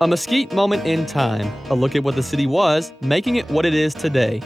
A Mesquite moment in time, a look at what the city was, making it what it is today.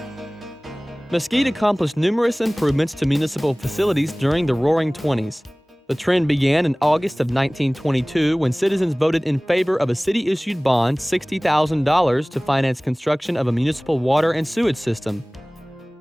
Mesquite accomplished numerous improvements to municipal facilities during the Roaring Twenties. The trend began in August of 1922 when citizens voted in favor of a city issued bond, $60,000, to finance construction of a municipal water and sewage system.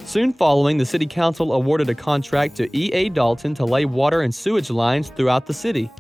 Soon following, the City Council awarded a contract to E.A. Dalton to lay water and sewage lines throughout the city.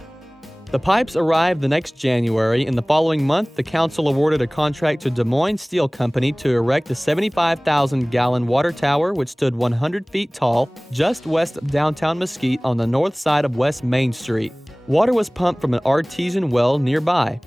The pipes arrived the next January, and the following month, the council awarded a contract to Des Moines Steel Company to erect a 75,000 gallon water tower which stood 100 feet tall just west of downtown Mesquite on the north side of West Main Street. Water was pumped from an artesian well nearby.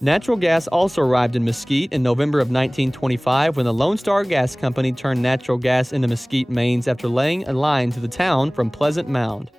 Natural gas also arrived in Mesquite in November of 1925 when the Lone Star Gas Company turned natural gas into Mesquite mains after laying a line to the town from Pleasant Mound.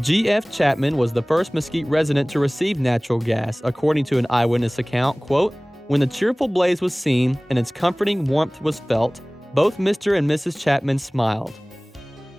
G.F. Chapman was the first Mesquite resident to receive natural gas, according to an eyewitness account. Quote, when the cheerful blaze was seen and its comforting warmth was felt, both Mr. and Mrs. Chapman smiled.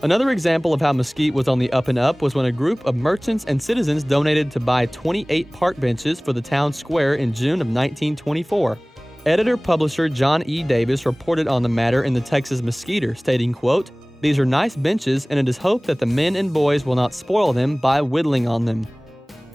Another example of how Mesquite was on the up and up was when a group of merchants and citizens donated to buy 28 park benches for the town square in June of 1924. Editor publisher John E. Davis reported on the matter in the Texas Mesquiter, stating, quote, these are nice benches, and it is hoped that the men and boys will not spoil them by whittling on them.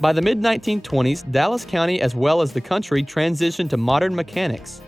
By the mid 1920s, Dallas County as well as the country transitioned to modern mechanics.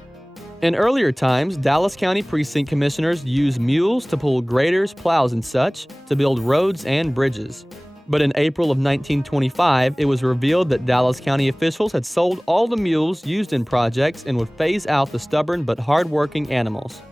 In earlier times, Dallas County precinct commissioners used mules to pull graders, plows, and such to build roads and bridges. But in April of 1925, it was revealed that Dallas County officials had sold all the mules used in projects and would phase out the stubborn but hard-working animals.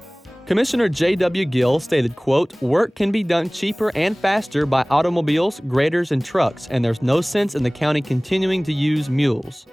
Commissioner J.W. Gill stated, quote, Work can be done cheaper and faster by automobiles, graders, and trucks, and there's no sense in the county continuing to use mules.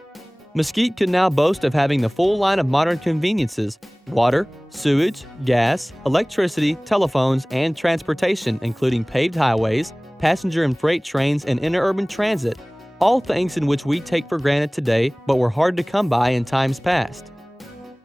Mesquite could now boast of having the full line of modern conveniences water, sewage, gas, electricity, telephones, and transportation, including paved highways, passenger and freight trains, and interurban transit, all things in which we take for granted today but were hard to come by in times past.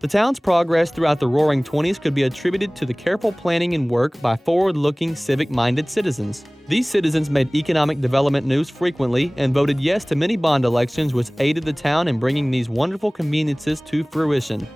The town's progress throughout the Roaring Twenties could be attributed to the careful planning and work by forward looking, civic minded citizens. These citizens made economic development news frequently and voted yes to many bond elections, which aided the town in bringing these wonderful conveniences to fruition.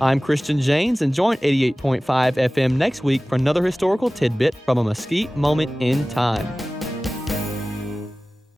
I'm Christian James, and join 88.5 FM next week for another historical tidbit from a Mesquite moment in time.